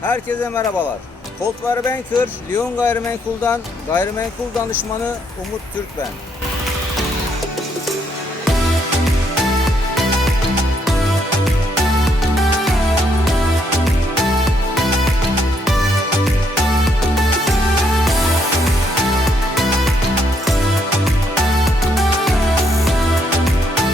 Herkese merhabalar. Coldware Banker, Lyon Gayrimenkul'dan gayrimenkul danışmanı Umut Türk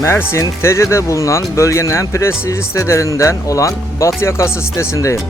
Mersin, Tece'de bulunan bölgenin en prestijli sitelerinden olan Batı Yakası sitesindeyim.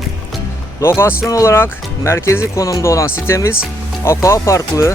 Lokasyon olarak merkezi konumda olan sitemiz aqua parklı,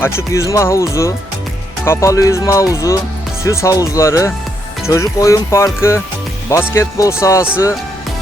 açık yüzme havuzu, kapalı yüzme havuzu, süs havuzları, çocuk oyun parkı, basketbol sahası,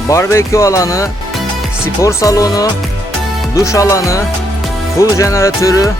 barbekü alanı, spor salonu, duş alanı, full jeneratörü,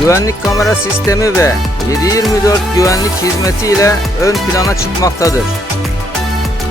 güvenlik kamera sistemi ve 7/24 güvenlik hizmeti ile ön plana çıkmaktadır.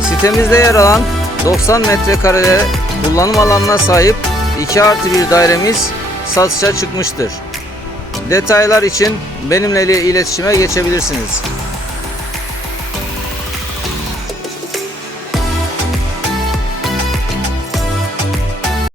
Sitemizde yer alan 90 metrekare kullanım alanına sahip 2 artı 1 dairemiz satışa çıkmıştır. Detaylar için benimle iletişime geçebilirsiniz.